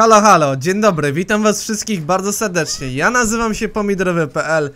Halo, halo, dzień dobry, witam was wszystkich bardzo serdecznie. Ja nazywam się pomidorowy.pl,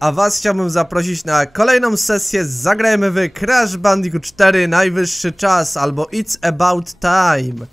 a was chciałbym zaprosić na kolejną sesję Zagrajmy w Crash Bandicoot 4 Najwyższy Czas albo It's About Time.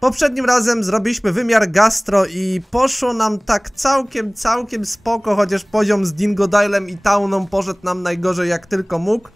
Poprzednim razem zrobiliśmy wymiar gastro i poszło nam tak całkiem, całkiem spoko, chociaż poziom z Dingodilem i Tauną poszedł nam najgorzej jak tylko mógł.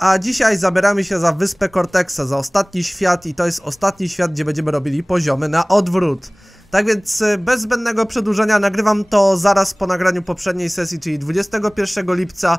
A dzisiaj zabieramy się za wyspę Cortexa, za ostatni świat i to jest ostatni świat, gdzie będziemy robili poziomy na odwrót. Tak więc y, bez zbędnego przedłużenia nagrywam to zaraz po nagraniu poprzedniej sesji, czyli 21 lipca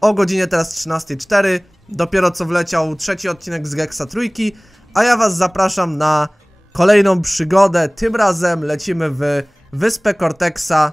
o godzinie teraz 13.04. Dopiero co wleciał trzeci odcinek z Gexa Trójki, a ja was zapraszam na kolejną przygodę. Tym razem lecimy w wyspę Cortexa,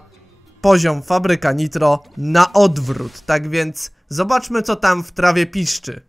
poziom fabryka Nitro na odwrót. Tak więc zobaczmy co tam w trawie piszczy.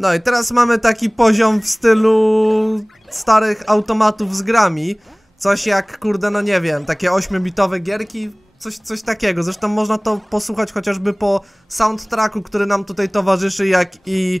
No i teraz mamy taki poziom w stylu starych automatów z grami. Coś jak, kurde, no nie wiem, takie 8-bitowe gierki, coś, coś takiego. Zresztą można to posłuchać chociażby po soundtracku, który nam tutaj towarzyszy, jak i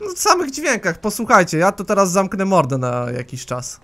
no, samych dźwiękach. Posłuchajcie, ja to teraz zamknę mordę na jakiś czas.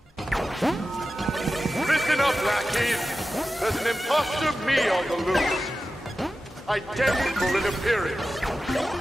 Identical in appearance.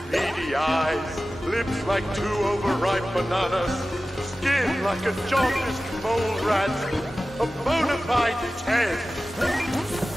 Beady eyes, lips like two overripe bananas, skin like a jaundiced mole rat. A bona fide 10.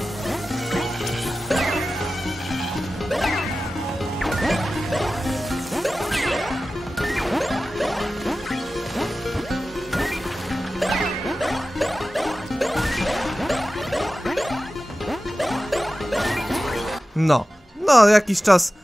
No, no jakiś czas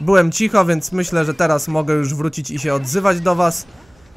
byłem cicho, więc myślę, że teraz mogę już wrócić i się odzywać do was.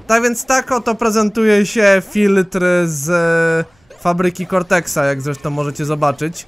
Tak więc tak oto prezentuje się filtr z e, fabryki Cortexa, jak zresztą możecie zobaczyć.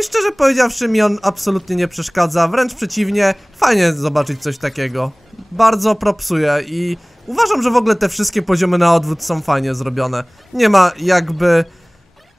I szczerze powiedziawszy mi on absolutnie nie przeszkadza, wręcz przeciwnie, fajnie zobaczyć coś takiego. Bardzo propsuje i uważam, że w ogóle te wszystkie poziomy na odwrót są fajnie zrobione. Nie ma jakby...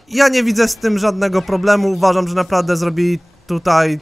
Ja nie widzę z tym żadnego problemu, uważam, że naprawdę zrobili tutaj...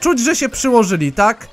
Czuć, że się przyłożyli, tak?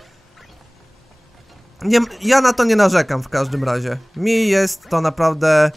Nie, ja na to nie narzekam w każdym razie. Mi jest to naprawdę...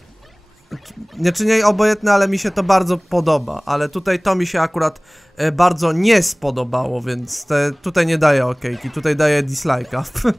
Nie czy nie obojętne, ale mi się to bardzo podoba. Ale tutaj to mi się akurat e, bardzo nie spodobało, więc te, tutaj nie daję okejki, tutaj daję dislike'a.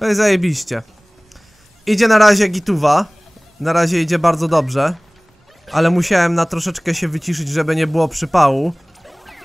no i zajebiście. Idzie na razie gituwa. Na razie idzie bardzo dobrze. Ale musiałem na troszeczkę się wyciszyć, żeby nie było przypału.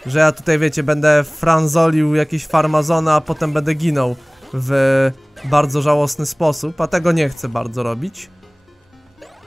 Że ja tutaj, wiecie, będę franzolił jakieś farmazony, a potem będę ginął w bardzo żałosny sposób, a tego nie chcę bardzo robić.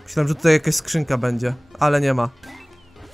Myślałem, że tutaj jakaś skrzynka będzie, ale nie ma.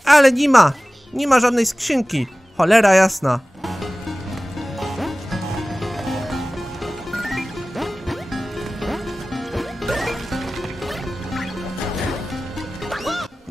Ale nie ma! Nie ma żadnej skrzynki! Cholera jasna.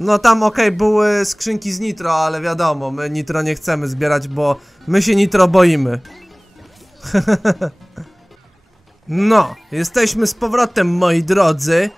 No tam okej, były skrzynki z nitro, ale wiadomo, my nitro nie chcemy zbierać, bo my się nitro boimy. no, jesteśmy z powrotem, moi drodzy.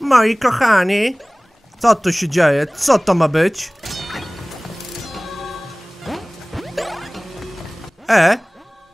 Moi kochani. Co tu się dzieje? Co to ma być? E?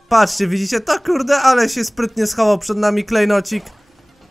Patrzcie, widzicie to? Kurde, ale się sprytnie schował przed nami klejnocik.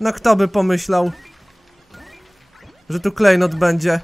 No kto by pomyślał? Że tu klejnot będzie.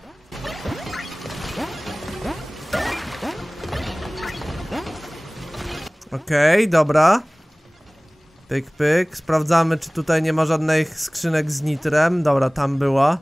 Okej, okay, dobra. Pyk, pyk. Sprawdzamy, czy tutaj nie ma żadnych skrzynek z nitrem. Dobra, tam była.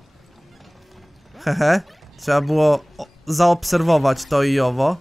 Hehe. Trzeba było zaobserwować to i owo.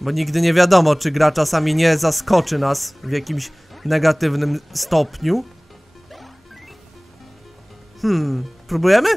Bo nigdy nie wiadomo, czy gra czasami nie zaskoczy nas w jakimś negatywnym stopniu. Hmm, próbujemy?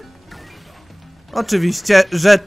Oczywiście, że...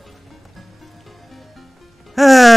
Eee.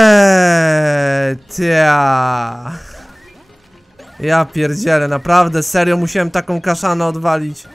Ja pierdzielę, naprawdę, serio musiałem taką kaszanę odwalić.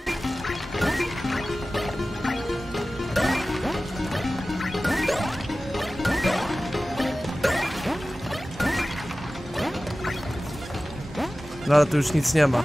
No ale tu już nic nie ma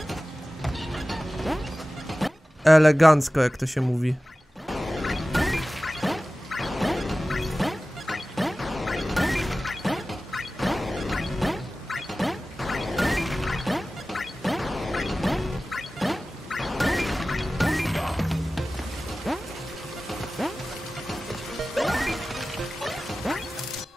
elegancko, jak to się mówi.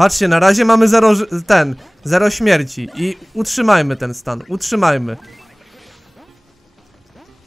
Patrzcie, na razie mamy zero, ten, zero śmierci i utrzymajmy ten stan, utrzymajmy.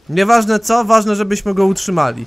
Nieważne co, ważne żebyśmy go utrzymali.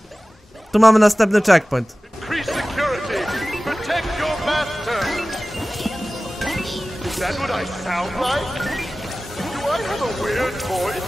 Tu mamy następny checkpoint. That what I sound like? Do I have a weird voice?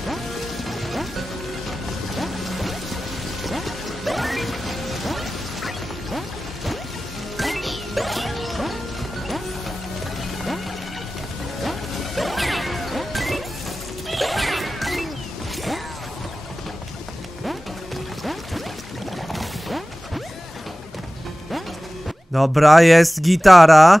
Dobra, jest gitara.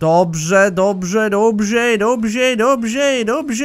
Dobrze, dobrze, dobrze, dobrze, dobrze, dobrze,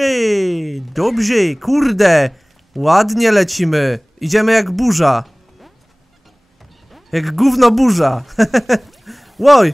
dobrze, kurde. Ładnie lecimy. Idziemy jak burza. Jak gówno burza. Łoj.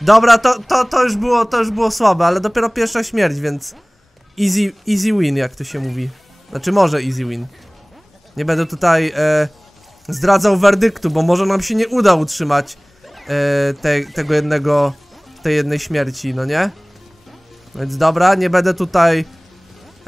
Dobra, to, to, to już było, to już było słabe, ale dopiero pierwsza śmierć, więc easy, easy win, jak to się mówi. Znaczy może easy win. Nie będę tutaj e, zdradzał werdyktu, bo może nam się nie uda utrzymać te, tego jednego, tej jednej śmierci, no nie? Więc dobra, nie będę tutaj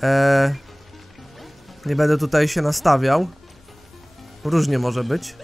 e, nie będę tutaj się nastawiał. Różnie może być.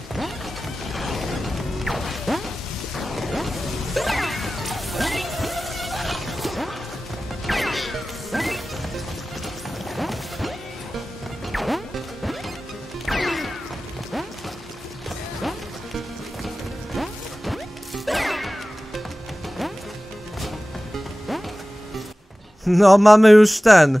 No, mamy już ten.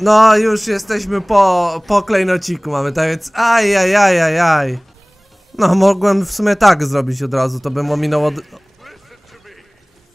No, już jesteśmy po, po klejnociku mamy, tak więc ajajajajaj. No, mogłem w sumie tak zrobić od razu, to bym ominął od...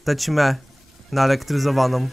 tę ćmę naelektryzowaną.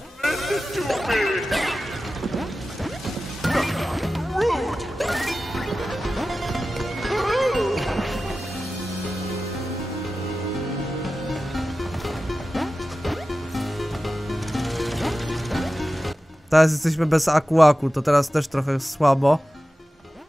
Teraz jesteśmy bez akuaku, to teraz też trochę słabo.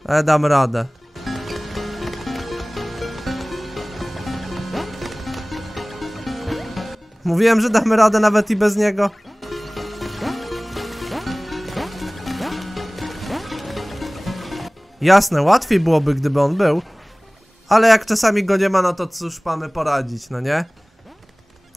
Ale dam radę. Mówiłem, że damy radę nawet i bez niego. Jasne, łatwiej byłoby, gdyby on był. Ale jak czasami go nie ma, no to cóż mamy poradzić, no nie?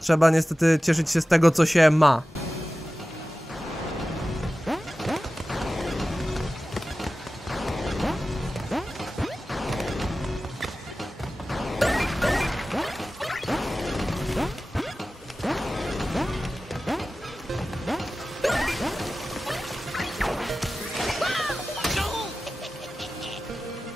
Trzeba niestety cieszyć się z tego, co się ma.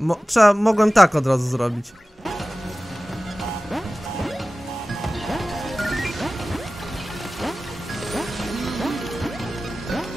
Mo trzeba, mogłem tak od razu zrobić.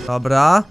Dobra.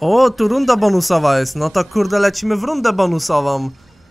O, tu runda bonusowa jest. No to kurde, lecimy w rundę bonusową.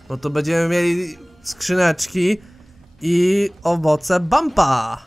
No to będziemy mieli skrzyneczki i owoce bumpa.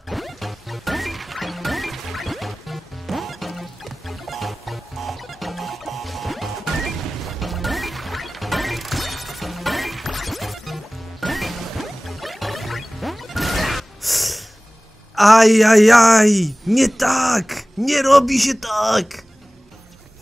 Ajajaj! Nie tak! Nie robi się tak!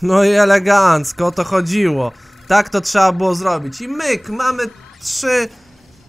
No i elegancko, o to chodziło. Tak to trzeba było zrobić. I myk, mamy trzy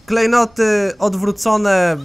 klejnoty odwrócone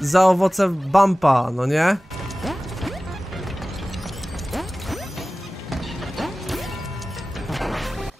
za owoce bumpa, no nie?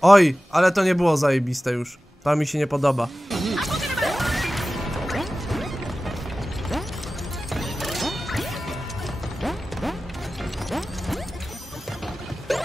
Oj, ale to nie było zajebiste już. To mi się nie podoba.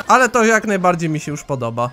Ale to jak najbardziej mi się już podoba.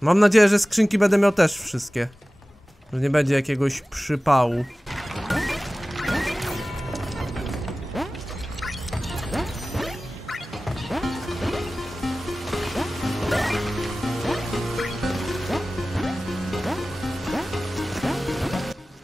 Mam nadzieję, że skrzynki będę miał też wszystkie. Że nie będzie jakiegoś przypału.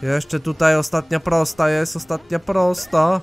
Jeszcze tutaj ostatnia prosta jest, ostatnia prosta.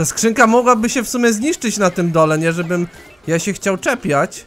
Ta skrzynka mogłaby się w sumie zniszczyć na tym dole, nie żebym ja się chciał czepiać.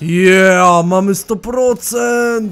Yeah, mamy 100%!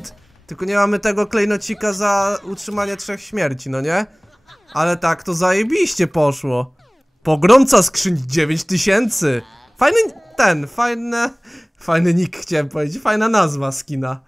Tylko nie mamy tego klejnocika za utrzymanie trzech śmierci, no nie? Ale tak to zajebiście poszło. Pogromca skrzyń 9000! Fajny ten, fajny, fajny nick chciałem powiedzieć, fajna nazwa skina.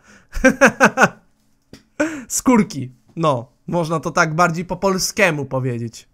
Skórki, no, można to tak bardziej po polskiemu powiedzieć.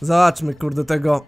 Zobaczmy, kurde, tego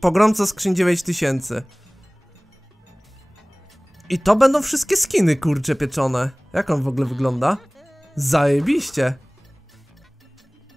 pogromca skrzyń 9000. I to będą wszystkie skiny, kurcze, pieczone. Jak on w ogóle wygląda? Zajebiście.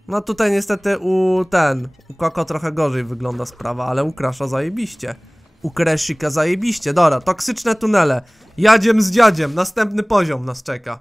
No tutaj niestety u ten, u Koko trochę gorzej wygląda sprawa, ale u Crasha zajebiście. U Crashika zajebiście. Dobra, toksyczne tunele. Jadziem z dziadziem, następny poziom nas czeka.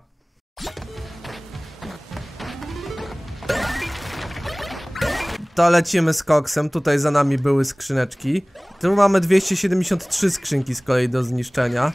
To lecimy z koksem, tutaj za nami były skrzyneczki. Tu mamy 273 skrzynki z kolei do zniszczenia.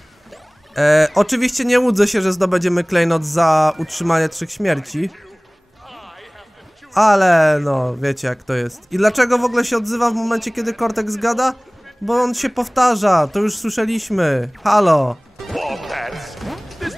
E, Oczywiście nie łudzę się, że zdobędziemy klejnot za utrzymanie trzech śmierci. Ale no, wiecie jak to jest. I dlaczego w ogóle się odzywa w momencie, kiedy Cortex gada? Bo on się powtarza, to już słyszeliśmy. Halo. Wombats! This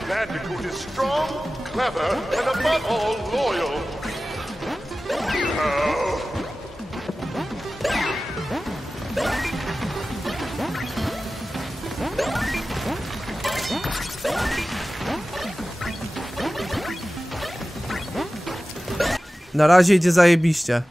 Na razie idzie zajebiście.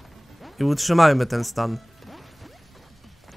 I utrzymajmy ten stan.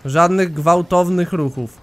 Żadnych gwałtownych ruchów.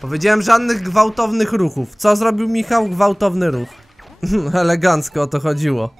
Powiedziałem żadnych gwałtownych ruchów. Co zrobił Michał? Gwałtowny ruch. Elegancko o to chodziło.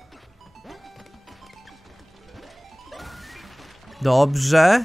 Dobrze.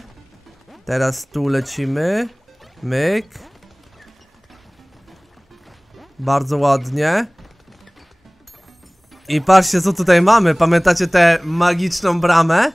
Teraz tu lecimy. Myk. Bardzo ładnie. I patrzcie co tutaj mamy, pamiętacie tę magiczną bramę?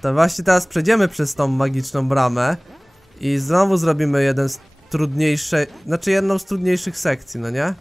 To właśnie teraz przejdziemy przez tą magiczną bramę I znowu zrobimy jeden z trudniejszych, znaczy jedną z trudniejszych sekcji, no nie?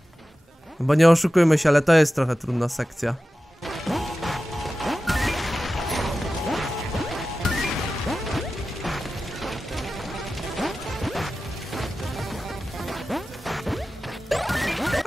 Bo nie oszukujmy się, ale to jest trochę trudna sekcja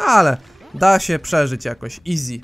Ale da się przeżyć jakoś, easy.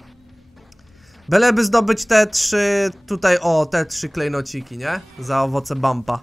Byleby zdobyć te trzy, tutaj o, te trzy klejnociki, nie? Za owoce bumpa.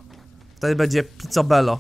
Wtedy będzie pizzobello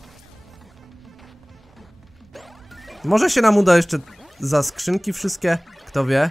Może się nam uda jeszcze za skrzynki wszystkie, kto wie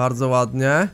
Bardzo ładnie.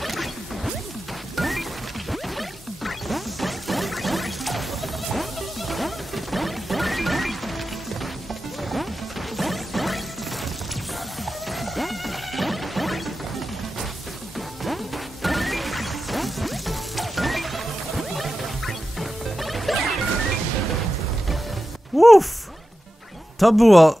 To było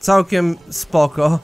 całkiem spoko.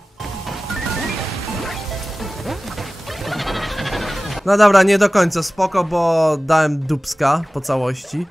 No dobra, nie do końca spoko, bo dałem dupska po całości.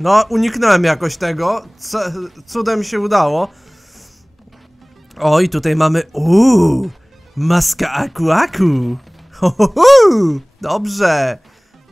No, uniknąłem jakoś tego. C cudem się udało. O, i tutaj mamy. Uuu! Maska Aku Aku! Ho, ho, ho! Dobrze!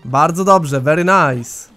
Bardzo dobrze, very nice.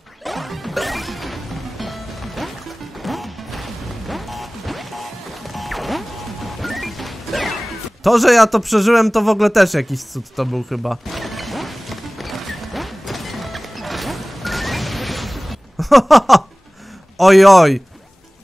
To, że ja to przeżyłem, to w ogóle też jakiś cud to był chyba. oj, oj.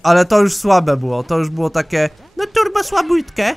Ale to już słabe było, to już było takie... No turbo słabutkę.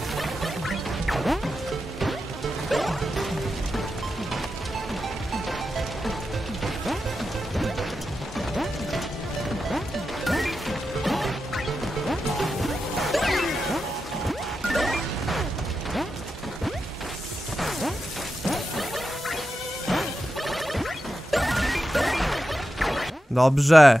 Dobrze.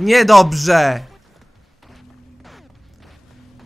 Niedobrze.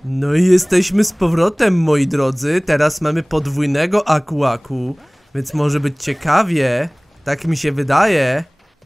No i jesteśmy z powrotem, moi drodzy. Teraz mamy podwójnego akuaku, więc może być ciekawie. Tak mi się wydaje.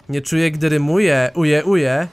Nie czuję, gdy rymuję. Uje, uje.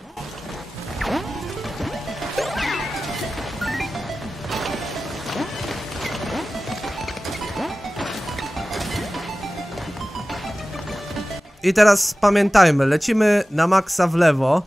I teraz pamiętajmy, lecimy na maksa w lewo.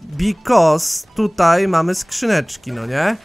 Because tutaj mamy skrzyneczki, no nie?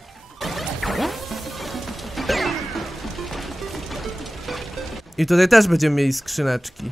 I tutaj też będziemy mieli skrzyneczki.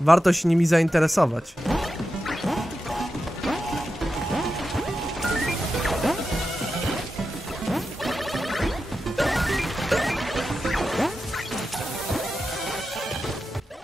Warto się nimi zainteresować.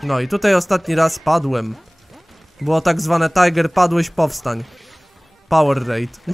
No i tutaj ostatni raz padłem. Było tak zwane Tiger, padłeś, powstań. Power rate.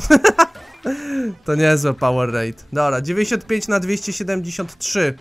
to niezłe power rate. Dobra, 95 na 273.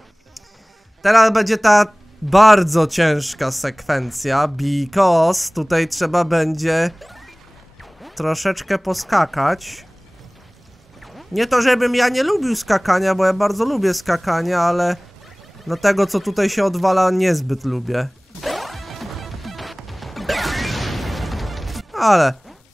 Teraz będzie ta bardzo ciężka sekwencja, because tutaj trzeba będzie troszeczkę poskakać. Nie to, żebym ja nie lubił skakania, bo ja bardzo lubię skakanie, ale no tego, co tutaj się odwala, niezbyt lubię. Ale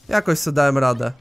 jakoś sobie dałem radę.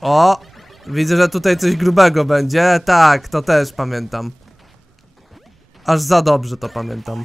O! Widzę, że tutaj coś grubego będzie. Tak, to też pamiętam. Aż za dobrze to pamiętam.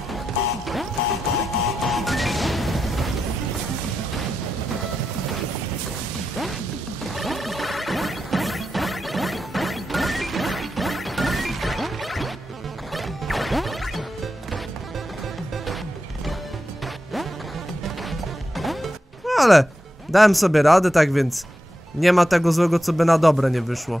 Ale dałem sobie radę, tak więc nie ma tego złego, co by na dobre nie wyszło.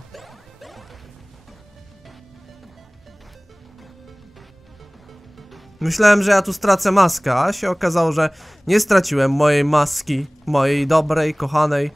Myślałem, że ja tu stracę maskę, a się okazało, że nie straciłem mojej maski, mojej dobrej, kochanej,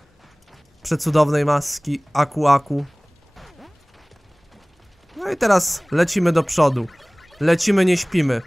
przecudownej maski, Aku Aku. No i teraz lecimy do przodu. Lecimy, nie śpimy.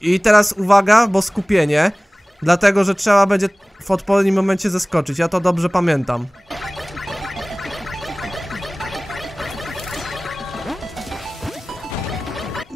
I teraz uwaga, bo skupienie, dlatego, że trzeba będzie w odpowiednim momencie zeskoczyć, ja to dobrze pamiętam.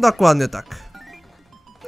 Dokładnie tak.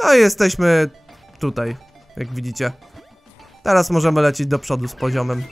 No i jesteśmy tutaj, jak widzicie. Teraz możemy lecieć do przodu z poziomem.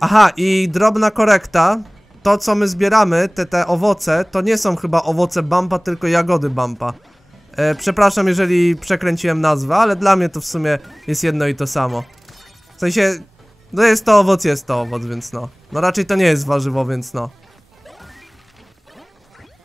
Aha, i drobna korekta. To, co my zbieramy, te, te owoce, to nie są chyba owoce bumpa, tylko jagody bumpa. E, przepraszam, jeżeli przekręciłem nazwę, ale dla mnie to w sumie jest jedno i to samo. W sensie, no jest to owoc, jest to owoc, więc no. No raczej to nie jest warzywo, więc no.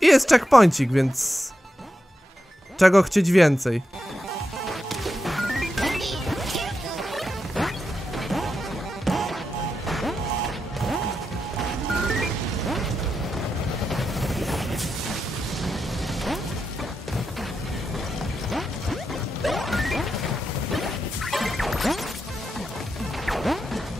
I jest checkpointik, więc... Czego chcieć więcej?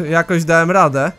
Jakoś dałem radę.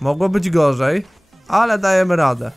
Mogło być gorzej, ale dajemy radę.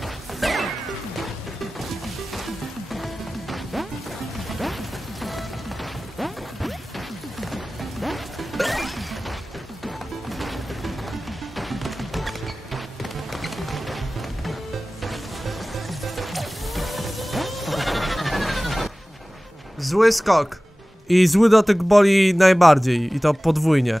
Zły skok. I zły dotyk boli najbardziej. I to podwójnie.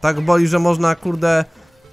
Tak boli, że można, kurde,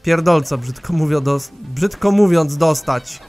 pierdolca, brzydko, mówią, dos brzydko mówiąc, dostać.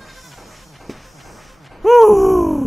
Uuu.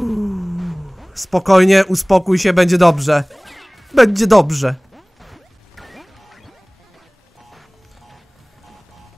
Spokojnie, uspokój się, będzie dobrze. Będzie dobrze.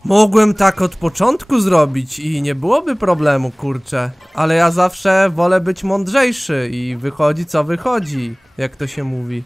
Mogłem tak od początku zrobić i nie byłoby problemu, kurczę. Ale ja zawsze wolę być mądrzejszy i wychodzi co wychodzi, jak to się mówi.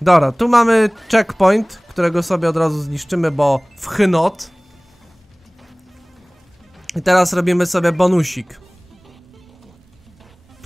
Dobra, tu mamy checkpoint, którego sobie od razu zniszczymy, bo w chnot. I teraz robimy sobie bonusik.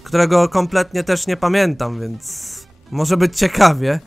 Którego kompletnie też nie pamiętam, więc może być ciekawie.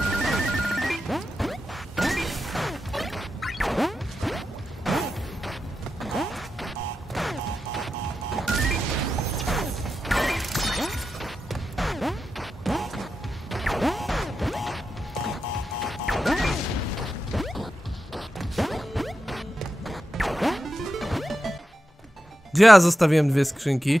Gdzie ja zostawiłem dwie skrzynki?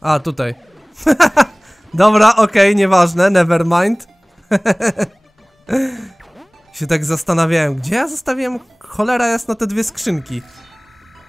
A, tutaj. Dobra, okej, nieważne, never mind. się tak zastanawiałem, gdzie ja zostawiłem cholera jasno te dwie skrzynki?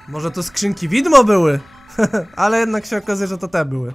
Może to skrzynki widmo były? Ale jednak się okazuje, że to te były.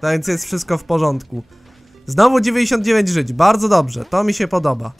Tak więc jest wszystko w porządku. Znowu 99 żyć, bardzo dobrze, to mi się podoba.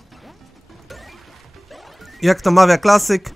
Jak to mawia klasyk,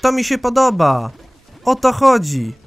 to mi się podoba. O to chodzi.